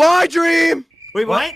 Bye, Dream. Wait, what?